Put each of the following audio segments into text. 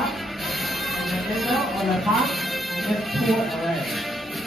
up on the middle on the top and just pull it away.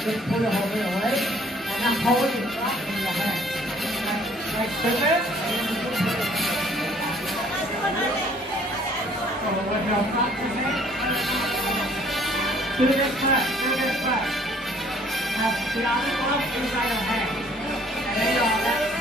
Just pull the whole thing away and then hold it up in your hand. Like, like it So with your practicing, do this first, do this first. Have the other glove inside your hand. And then your left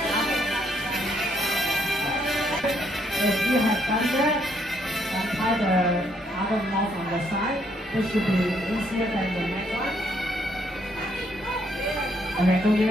If you have done that, and the side. It should be easier than the next one. Okay, don't get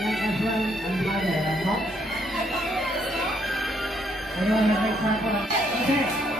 Let everyone untie their laptops. Everyone have a great time for. Okay.